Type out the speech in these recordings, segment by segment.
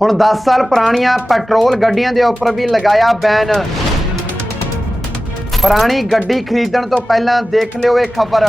ਹੁਣ 10 ਸਾਲ ਪੁਰਾਣੀਆਂ ਪੈਟਰੋਲ ਗੱਡੀਆਂ ਦੇ ਉੱਪਰ ਵੀ ਲਗਾਇਆ ਬੈਨ। ਪੁਰਾਣੀ ਗੱਡੀ ਖਰੀਦਣ ਤੋਂ ਪਹਿਲਾਂ ਦੇਖ ਲਿਓ ਇਹ ਖਬਰ।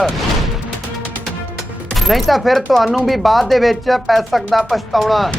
ਨਹੀਂ ਤਾਂ ਫਿਰ ਤੁਹਾਨੂੰ ਵੀ ਬਾਅਦ ਦੇ ਵਿੱਚ ਪੈ ਸਕਦਾ ਪਛਤਾਉਣਾ।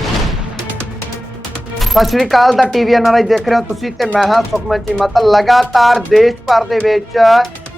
ਸਤਿ ਸ਼੍ਰੀ ਅਕਾਲ ਦਾ ਟੀਵੀ ਐਨਆਰਆਈ ਦੇਖ ਰਹੇ ਹੋ ਤੁਸੀਂ ਤੇ ਮੈਂ ਹਾਂ ਸੁਖਮਨ ਚੀਮਾ ਤਾਂ ਲਗਾਤਾਰ ਦੇਸ਼ ਭਰ ਦੇ ਵਿੱਚ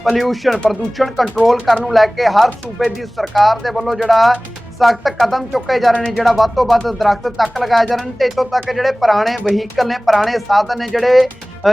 ਪੋਲਿਊਸ਼ਨ ਪ੍ਰਦੂਸ਼ਣ ਕੰਟਰੋਲ ਕਰਨ ਨੂੰ ਲੈ ਕੇ ਹਰ ਸੂਬੇ ਦੀ ਸਰਕਾਰ ਦੇ ਵੱਲੋਂ ਜਿਹੜਾ ਸਖਤ ਕਦਮ ਚੁੱਕੇ ਜਾ ਰਹੇ ਨੇ, ਜਿਹੜਾ ਵੱਧ ਤੋਂ ਵੱਧ ਦਰਖਤ ਤੱਕ ਲਗਾਏ ਜਾ ਰਹੇ ਨੇ, ਤੇ ਇਤੋਂ ਤੱਕ ਜਿਹੜੇ ਪੁਰਾਣੇ ਵਹੀਕਲ ਨੇ, ਪੁਰਾਣੇ ਸਾਧਨ ਨੇ, ਜਿਹੜੇ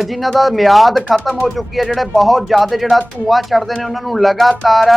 ਜਿਨ੍ਹਾਂ ਦਾ ਮਿਆਦ ਖਤਮ ਹੋ ਚੁੱਕੀ ਹੈ, ਜਿਹੜੇ ਬਹੁਤ ਜ਼ਿਆਦਾ ਜਿਹੜਾ ਧੂਆਂ ਛੱਡਦੇ ਨੇ, ਉਹਨਾਂ ਨੂੰ ਲਗਾਤਾਰ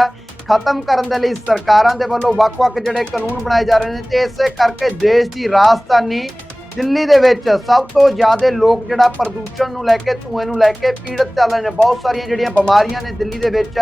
ਖਤਮ ਕਰਨ ਦੇ ਲਈ ਸਰਕਾਰਾਂ ਦੇ ਵੱਲੋਂ ਵੱਖ-ਵੱਖ ਜਿਹੜੇ ਕਾਨੂੰਨ ਬਣਾਏ ਜਾ ਰਹੇ ਨੇ, ਤੇ ਇਸੇ ਕਰਕੇ ਦੇਸ਼ ਦੀ ਰਾਜਧਾਨੀ ਦਿੱਲੀ ਦੇ ਵਿੱਚ ਸਭ ਤੋਂ ਜ਼ਿਆਦਾ ਲੋਕ ਜਿਹੜਾ ਪ੍ਰਦੂਸ਼ਣ ਨੂੰ ਲੈ ਕੇ, ਧੂਏ ਨੂੰ ਲੈ ਕੇ ਪੀੜਤ ਚੱਲ ਰਹੇ ਨੇ। ਬਹੁਤ ਸਾਰੀਆਂ ਜਿਹੜੀਆਂ ਬਿਮਾਰੀਆਂ ਨੇ ਦਿੱਲੀ ਦੇ ਵਿੱਚ,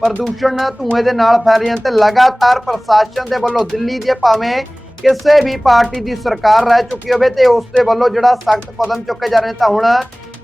ਪ੍ਰਦੂਸ਼ਣ ਧੂਏ ਦੇ ਨਾਲ ਫੈਲ ਰਹੀਆਂ ਤੇ ਲਗਾਤਾਰ ਪ੍ਰਸ਼ਾਸਨ ਦੇ ਵੱਲੋਂ ਦਿੱਲੀ ਦੇ ਭਾਵੇਂ ਕਿਸੇ ਵੀ ਪਾਰਟੀ ਦੀ ਸਰਕਾਰ ਰਹਿ ਚੁੱਕੀ ਹੋਵੇ ਤੇ ਉਸ ਦੇ ਵੱਲੋਂ ਜਿਹੜਾ ਸਖਤ ਕਦਮ ਚੁੱਕੇ ਜਾ ਰਹੇ ਨੇ, ਤਾਂ ਹੁਣ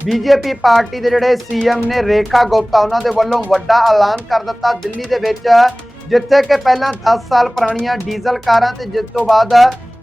ਬੀਜੇਪੀ ਪਾਰਟੀ ਦੇ ਜਿਹੜੇ ਸੀਐਮ ਨੇ ਰੇਖਾ ਗੁਪਤਾ ਉਹਨਾਂ ਦੇ ਵੱਲੋਂ ਵੱਡਾ ਐਲਾਨ ਕਰ ਦਿੱਤਾ। ਦਿੱਲੀ ਦੇ ਵਿੱਚ ਜਿੱਥੇ ਕਿ ਪਹਿਲਾਂ 10 ਸਾਲ ਪੁਰਾਣੀਆਂ ਡੀਜ਼ਲ ਕਾਰਾਂ ਤੇ ਜਿਸ ਤੋਂ ਬਾਅਦ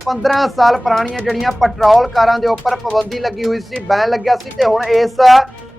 15 ਸਾਲ ਪੁਰਾਣੀਆਂ ਜਿਹੜੀਆਂ ਪੈਟਰੋਲ ਕਾਰਾਂ ਦੇ ਉੱਪਰ ਪਾਬੰਦੀ ਲੱਗੀ ਹੋਈ ਸੀ, ਬੈਨ ਲੱਗਿਆ ਸੀ ਤੇ ਹੁਣ ਇਸ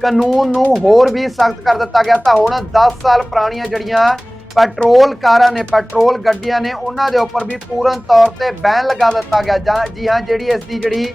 ਕਾਨੂੰਨ ਨੂੰ ਹੋਰ ਵੀ ਸਖਤ ਕਰ ਦਿੱਤਾ ਗਿਆ ਤਾਂ ਹੁਣ 10 ਸਾਲ ਪੁਰਾਣੀਆਂ ਜਿਹੜੀਆਂ ਪੈਟਰੋਲ ਕਾਰਾਂ ਨੇ, ਪੈਟਰੋਲ ਗੱਡੀਆਂ ਨੇ, ਉਹਨਾਂ ਦੇ ਉੱਪਰ ਵੀ ਪੂਰਨ ਤੌਰ ਤੇ ਬੈਨ ਲਗਾ ਦਿੱਤਾ ਗਿਆ। ਜਾਂ ਜੀ ਹਾਂ, ਜਿਹੜੀ ਇਸ ਦੀ ਜਿਹੜੀ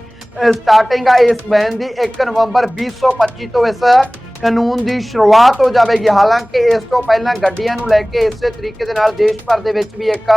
ਸਟਾਰਟਿੰਗ ਆ ਇਸ ਬੈਨ ਦੀ 1 ਨਵੰਬਰ 2025 ਤੋਂ ਇਸ ਕਾਨੂੰਨ ਦੀ ਸ਼ੁਰੂਆਤ ਹੋ ਜਾਵੇਗੀ। ਹਾਲਾਂਕਿ ਇਸ ਤੋਂ ਪਹਿਲਾਂ ਗੱਡੀਆਂ ਨੂੰ ਲੈ ਕੇ ਇਸੇ ਤਰੀਕੇ ਦੇ ਨਾਲ ਦੇਸ਼ ਭਰ ਦੇ ਵਿੱਚ ਵੀ ਇੱਕ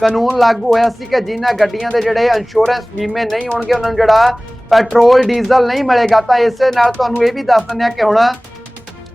ਕਾਨੂੰਨ ਲਾਗੂ ਹੋਇਆ ਸੀ ਕਿ ਜਿਨ੍ਹਾਂ ਗੱਡੀਆਂ ਦੇ ਜਿਹੜੇ ਇੰਸ਼ੋਰੈਂਸ ਬੀਮੇ ਨਹੀਂ ਹੋਣਗੇ, ਉਹਨਾਂ ਨੂੰ ਜਿਹੜਾ ਪੈਟਰੋਲ ਡੀਜ਼ਲ ਨਹੀਂ ਮਿਲੇਗਾ, ਤਾਂ ਇਸੇ ਨਾਲ ਤੁਹਾਨੂੰ ਇਹ ਵੀ ਦੱਸ ਦਿੰਦੇ ਆ ਕਿ ਹੁਣ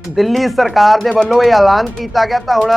ਦਿੱਲੀ ਸਰਕਾਰ ਦੇ ਵੱਲੋਂ ਇਹ ਐਲਾਨ ਕੀਤਾ ਗਿਆ, ਤਾਂ ਹੁਣ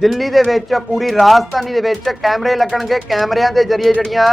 ਦਿੱਲੀ ਦੇ ਵਿੱਚ ਪੂਰੀ ਰਾਜਧਾਨੀ ਦੇ ਵਿੱਚ ਕੈਮਰੇ ਲੱਗਣਗੇ। ਕੈਮਰਿਆਂ ਦੇ ਜ਼ਰੀਏ ਜਿਹੜੀਆਂ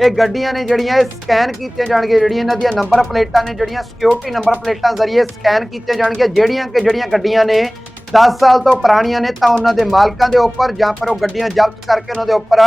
ਇਹ ਗੱਡੀਆਂ ਨੇ, ਜਿਹੜੀਆਂ ਇਹ ਸਕੈਨ ਕੀਤੀਆਂ ਜਾਣਗੀਆਂ, ਜਿਹੜੀਆਂ ਇਹਨਾਂ ਦੀਆਂ ਨੰਬਰ ਪਲੇਟਾਂ ਨੇ, ਜਿਹੜੀਆਂ ਸਿਕਿਉਰਿਟੀ ਨੰਬਰ ਪਲੇਟਾਂ ਜ਼ਰੀਏ ਸਕੈਨ ਕੀਤੀਆਂ ਜਾਣਗੀਆਂ, ਜਿਹੜੀਆਂ ਕਿ ਜਿਹੜੀਆਂ ਗੱਡੀਆਂ ਨੇ 10 ਸਾਲ ਤੋਂ ਪੁਰਾਣੀਆਂ ਨੇ ਤਾਂ ਉਹਨਾਂ ਦੇ ਮਾਲਕਾਂ ਦੇ ਉੱਪਰ ਜਾਂ ਫਿਰ ਉਹ ਗੱਡੀਆਂ ਜ਼ਬਤ ਕਰਕੇ ਉਹਨਾਂ ਦੇ ਉੱਪਰ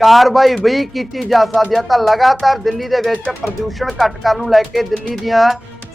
ਕਾਰਵਾਈ ਵੀ ਕੀਤੀ ਜਾ ਸਕਦੀ ਹੈ ਤਾਂ ਲਗਾਤਾਰ ਦਿੱਲੀ ਦੇ ਵਿੱਚ ਪ੍ਰਦੂਸ਼ਣ ਘੱਟ ਕਰਨ ਨੂੰ ਲੈ ਕੇ ਦਿੱਲੀ ਦੀਆਂ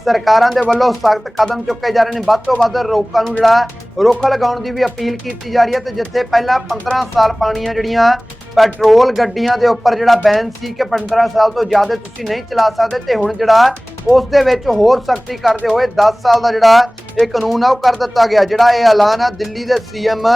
ਸਰਕਾਰਾਂ ਦੇ ਵੱਲੋਂ ਸਖਤ ਕਦਮ ਚੁੱਕੇ ਜਾ ਰਹੇ ਨੇ। ਵੱਧ ਤੋਂ ਵੱਧ ਰੋਕਾਂ ਨੂੰ ਜਿਹੜਾ ਰੁੱਖ ਲਗਾਉਣ ਦੀ ਵੀ ਅਪੀਲ ਕੀਤੀ ਜਾ ਰਹੀ ਹੈ ਤੇ ਜਿੱਥੇ ਪਹਿਲਾਂ 15 ਸਾਲ ਪਾਣੀਆਂ ਜਿਹੜੀਆਂ ਪੈਟਰੋਲ ਗੱਡੀਆਂ ਦੇ ਉੱਪਰ ਜਿਹੜਾ ਬੈਨ ਸੀ ਕਿ 15 ਸਾਲ ਤੋਂ ਜ਼ਿਆਦਾ ਤੁਸੀਂ ਨਹੀਂ ਚਲਾ ਸਕਦੇ ਤੇ ਹੁਣ ਜਿਹੜਾ ਉਸ ਦੇ ਵਿੱਚ ਹੋਰ ਸਖਤੀ ਕਰਦੇ ਹੋਏ 10 ਸਾਲ ਦਾ ਜਿਹੜਾ ਇਹ ਕਾਨੂੰਨ ਆ ਉਹ ਕਰ ਦਿੱਤਾ ਗਿਆ। ਜਿਹੜਾ ਇਹ ਐਲਾਨ ਆ ਦਿੱਲੀ ਦੇ ਸੀਐਮ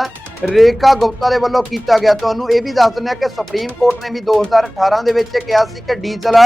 ਰੇਖਾ ਗੁਪਤਾ ਦੇ ਵੱਲੋਂ ਕੀਤਾ ਗਿਆ। ਤੁਹਾਨੂੰ ਇਹ ਵੀ ਦੱਸ ਦਿੰਦੇ ਆ ਕਿ ਸੁਪਰੀਮ ਕੋਰਟ ਨੇ ਵੀ 2018 ਦੇ ਵਿੱਚ ਕਿਹਾ ਸੀ ਕਿ ਡੀਜ਼ਲ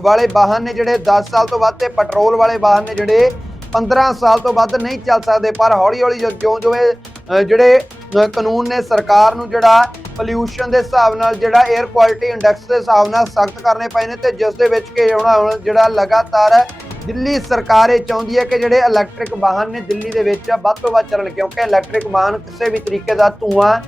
ਵਾਲੇ ਵਾਹਨ ਨੇ ਜਿਹੜੇ 10 ਸਾਲ ਤੋਂ ਵੱਧ ਤੇ ਪੈਟਰੋਲ ਵਾਲੇ ਵਾਹਨ ਨੇ ਜਿਹੜੇ 15 ਸਾਲ ਤੋਂ ਵੱਧ ਨਹੀਂ ਚੱਲ ਸਕਦੇ। ਪਰ ਹੌਲੀ ਹੌਲੀ ਜਿਉਂ ਜਿਉਂ ਇਹ ਜਿਹੜੇ ਕਾਨੂੰਨ ਨੇ ਸਰਕਾਰ ਨੂੰ ਜਿਹੜਾ ਪੋਲਿਊਸ਼ਨ ਦੇ ਹਿਸਾਬ ਨਾਲ ਜਿਹੜਾ 에ਅਰ ਕੁਆਲਿਟੀ ਇੰਡੈਕਸ ਦੇ ਹਿਸਾਬ ਨਾਲ ਸਖਤ ਕਰਨੇ ਪਏ ਨੇ ਤੇ ਜਿਸ ਦੇ ਵਿੱਚ ਕਿ ਹੁਣ ਹੁਣ ਜਿਹੜਾ ਲਗਾਤਾਰ ਦਿੱਲੀ ਸਰਕਾਰ ਇਹ ਚਾਹੁੰਦੀ ਹੈ ਕਿ ਜਿਹੜੇ ਇਲੈਕਟ੍ਰਿਕ ਵਾਹਨ ਨੇ ਦਿੱਲੀ ਦੇ ਵਿੱਚ ਵੱਧ ਤੋਂ ਵੱਧ ਚੱਲਣ, ਕਿਉਂਕਿ ਇਲੈਕਟ੍ਰਿਕ ਵਾਹਨ ਕਿਸੇ ਵੀ ਤਰੀਕੇ ਦਾ ਧੂਆਂ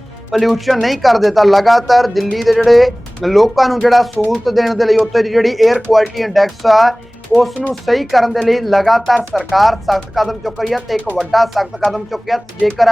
ਪੋਲਿਊਸ਼ਨ ਨਹੀਂ ਕਰਦੇ ਤਾਂ ਲਗਾਤਾਰ ਦਿੱਲੀ ਦੇ ਜਿਹੜੇ ਲੋਕਾਂ ਨੂੰ ਜਿਹੜਾ ਸਹੂਲਤ ਦੇਣ ਦੇ ਲਈ ਉੱਥੇ ਜਿਹੜੀ 에ਅਰ ਕੁਆਲਿਟੀ ਇੰਡੈਕਸ ਆ ਉਸ ਨੂੰ ਸਹੀ ਕਰਨ ਦੇ ਲਈ ਲਗਾਤਾਰ ਸਰਕਾਰ ਸਖਤ ਕਦਮ ਚੁੱਕ ਰਹੀ ਹੈ ਤੇ ਇੱਕ ਵੱਡਾ ਸਖਤ ਕਦਮ ਚੁੱਕਿਆ ਜੇਕਰ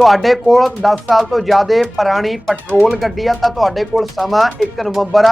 ਤੁਹਾਡੇ ਕੋਲ 10 ਸਾਲ ਤੋਂ ਜ਼ਿਆਦਾ ਪੁਰਾਣੀ ਪੈਟਰੋਲ ਗੱਡੀ ਆ, ਤਾਂ ਤੁਹਾਡੇ ਕੋਲ ਸਮਾਂ 1 ਨਵੰਬਰ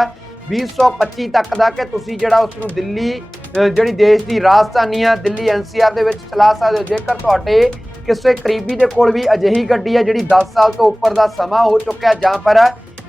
2025 ਤੱਕ ਦਾ ਕਿ ਤੁਸੀਂ ਜਿਹੜਾ ਉਸ ਨੂੰ ਦਿੱਲੀ ਜਿਹੜੀ ਦੇਸ਼ ਦੀ ਰਾਜਧਾਨੀ ਆ, ਦਿੱਲੀ ਐਨਸੀਆਰ ਦੇ ਵਿੱਚ ਚਲਾ ਸਕਦੇ ਹੋ। ਜੇਕਰ ਤੁਹਾਡੇ ਕਿਸੇ ਕਰੀਬੀ ਦੇ ਕੋਲ ਵੀ ਅਜਿਹੀ ਗੱਡੀ ਆ, ਜਿਹੜੀ 10 ਸਾਲ ਤੋਂ ਉੱਪਰ ਦਾ ਸਮਾਂ ਹੋ ਚੁੱਕਿਆ ਜਾਂ ਪਰ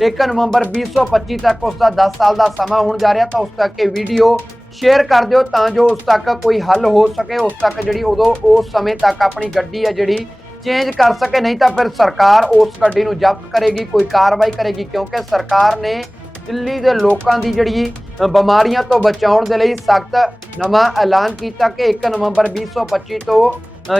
1 ਨਵੰਬਰ 2025 ਤੱਕ ਉਸ ਦਾ 10 ਸਾਲ ਦਾ ਸਮਾਂ ਹੋਣ ਜਾ ਰਿਹਾ, ਤਾਂ ਉਸ ਤੱਕ ਇਹ ਵੀਡੀਓ ਸ਼ੇਅਰ ਕਰ ਦਿਓ ਤਾਂ ਜੋ ਉਸ ਤੱਕ ਕੋਈ ਹੱਲ ਹੋ ਸਕੇ, ਉਸ ਤੱਕ ਜਿਹੜੀ ਉਦੋਂ, ਉਸ ਸਮੇਂ ਤੱਕ ਆਪਣੀ ਗੱਡੀ ਆ ਜਿਹੜੀ ਚੇਂਜ ਕਰ ਸਕੇ ਨਹੀਂ ਤਾਂ ਫਿਰ ਸਰਕਾਰ ਉਸ ਗੱਡੀ ਨੂੰ ਜ਼ਬਤ ਕਰੇਗੀ ਕੋਈ ਕਾਰਵਾਈ ਕਰੇਗੀ ਕਿਉਂਕਿ ਸਰਕਾਰ ਨੇ ਦਿੱਲੀ ਦੇ ਲੋਕਾਂ ਦੀ ਜਿਹੜੀ ਬਿਮਾਰੀਆਂ ਤੋਂ ਬਚਾਉਣ ਦੇ ਲਈ ਸਖਤ ਨਵਾਂ ਐਲਾਨ ਕੀਤਾ ਕਿ 1 ਨਵੰਬਰ 2025 ਤੋਂ ਅ,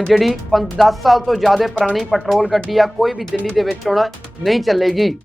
ਜਿਹੜੀ 10 ਸਾਲ ਤੋਂ ਜ਼ਿਆਦਾ ਪੁਰਾਣੀ ਪੈਟਰੋਲ ਗੱਡੀ ਆ ਕੋਈ ਵੀ ਦਿੱਲੀ ਦੇ ਵਿੱਚ ਹੁਣ ਨਹੀਂ ਚੱਲੇਗੀ।